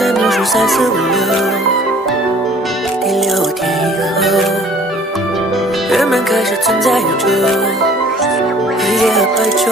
在某数三四五六第六天以后人们开始存在宇宙黑夜和白昼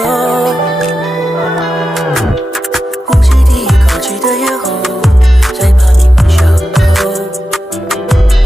呼吸第一口气的咽喉最怕命运小偷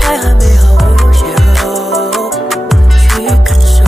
爱恨美好我用血肉去感受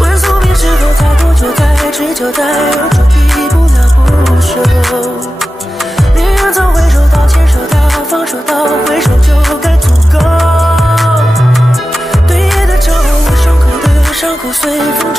问宿命是否再多久在持久再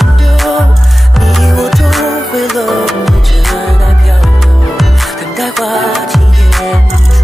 你我终会沦为尘埃漂流等待花期结束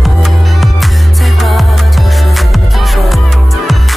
再化降水驻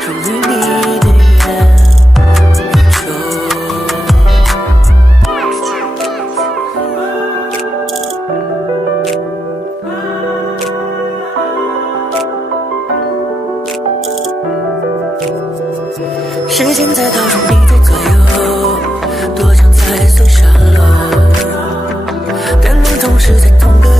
属于你的愿与时间在倒数你在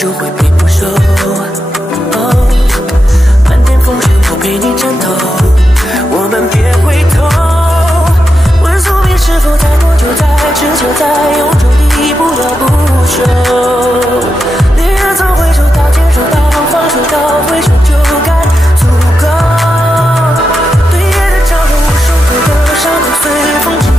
就会被不舍。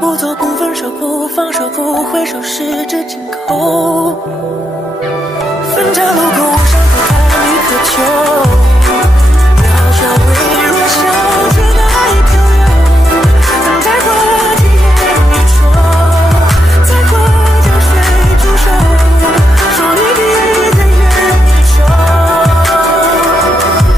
不做不分手不放手不挥手十指紧扣。